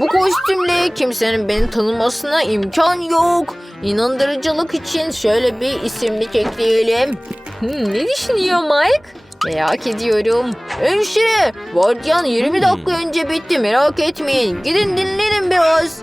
Bu kostümle kimsenin beni tanımasına imkan yok. İnandırıcılık için şöyle bir isimlik ekleyelim. Hmm, ne düşünüyor Mike? Merak ediyorum. Hemşire, vardiyan 20 dakika önce bitti merak etmeyin. Gidin dinlenin biraz.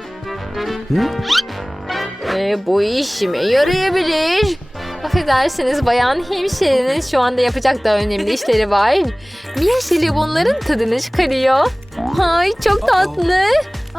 Ee, bu işime yarayabilir. Affedersiniz bayan hemşirenin şu anda yapacak daha önemli işleri var. Mia jelibonların tadını çıkarıyor. Ay çok tatlı.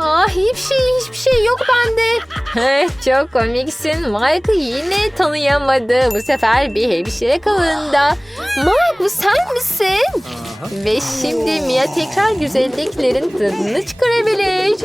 Ah hiçbir şey hiçbir şey yok bende. Çok komiksin. Mike yine tanıyamadı. Bu sefer bir hemşire kılığında. Mike bu sen misin? Ve şimdi Mia tekrar güzelliklerin tadını çıkarabilir.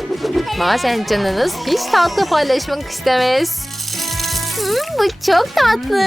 Bazen canınız hiç tatlı paylaşmak istemez. Hmm, bu çok tatlı.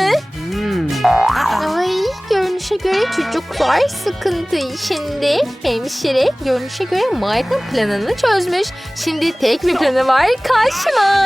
Ay görünüşe göre çocuklar sıkıntı içinde. Hemşire görünüşe göre Mike'ın planını çözmüş. Şimdi tek bir planı var karşıma.